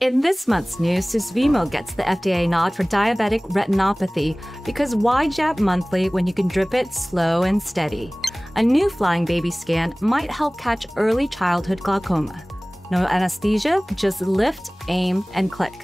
In this month's news, Susvimo gets the FDA nod for diabetic retinopathy because why jab monthly when you can drip it slow and steady? A new flying baby scan might help catch early childhood glaucoma. No anesthesia, just lift, aim, and click.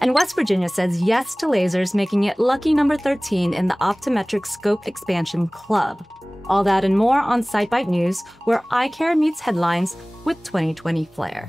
And West Virginia says yes to lasers, making it lucky number 13 in the Optometric Scope Expansion Club. All that and more on SightByte News, where eye care meets headlines with 2020 flair.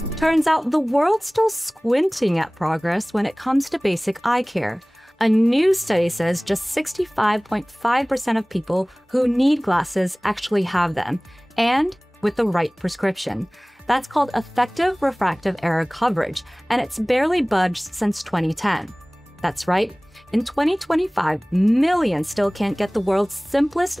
Turns out the world's still squinting at progress when it comes to basic eye care. A new study says just 65.5% of people who need glasses actually have them, and with the right prescription. That's called effective refractive error coverage, and it's barely budged since 2010. That's right, in 2025, millions still can't get the world's simplest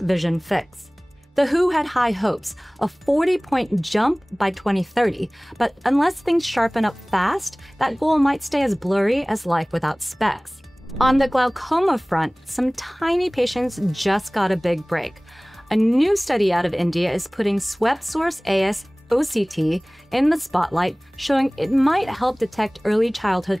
vision fix. The WHO had high hopes, a 40 point jump by 2030, but unless things sharpen up fast, that goal might stay as blurry as life without specs. On the glaucoma front, some tiny patients just got a big break. A new study out of India is putting Swept Source AS OCT in the spotlight, showing it might help detect early childhood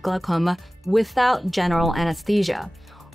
glaucoma without general anesthesia.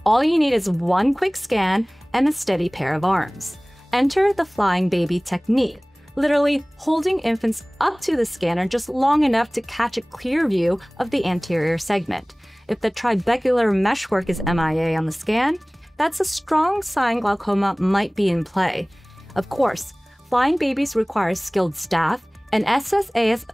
All you need is one quick scan and a steady pair of arms. Enter the flying baby technique, literally holding infants up to the scanner just long enough to catch a clear view of the anterior segment. If the trabecular meshwork is MIA on the scan, that's a strong sign glaucoma might be in play. Of course, flying babies require skilled staff, and SSAS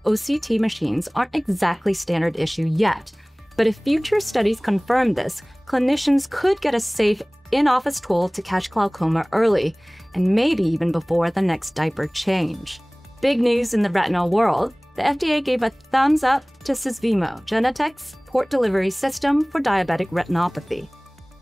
OCT machines aren't exactly standard issue yet. But if future studies confirm this, clinicians could get a safe in office tool to catch glaucoma early, and maybe even before the next diaper change. Big news in the retinal world the FDA gave a thumbs up to Susvimo, Genentech's port delivery system for diabetic retinopathy.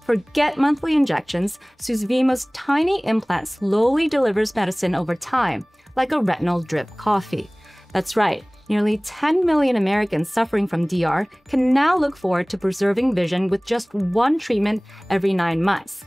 Forget monthly injections, Susvimo's tiny implant slowly delivers medicine over time, like a retinal drip coffee. That's right, nearly 10 million Americans suffering from DR can now look forward to preserving vision with just one treatment every nine months.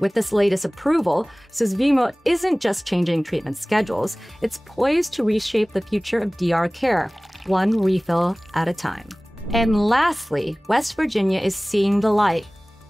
With this latest approval, Susvimo isn't just changing treatment schedules, it's poised to reshape the future of DR care, one refill at a time. And lastly, West Virginia is seeing the light.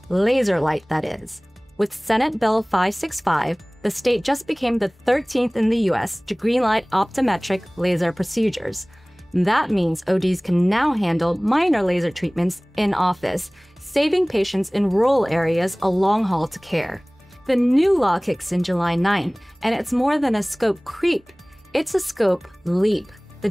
Laser light, that is. With Senate Bill 565, the state just became the 13th in the US to greenlight optometric laser procedures. That means ODs can now handle minor laser treatments in office, saving patients in rural areas a long haul to care. The new law kicks in July 9th, and it's more than a scope creep, it's a scope leap. The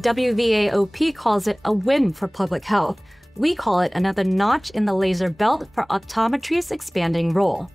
WVAOP calls it a win for public health. We call it another notch in the laser belt for optometry's expanding role.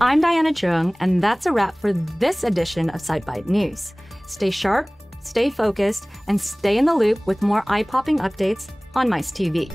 I'm Diana Chung, and that's a wrap for this edition of SightByte News. Stay sharp, stay focused, and stay in the loop with more eye popping updates on Mice TV.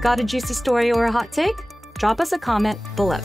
Got a juicy story or a hot take? Drop us a comment below.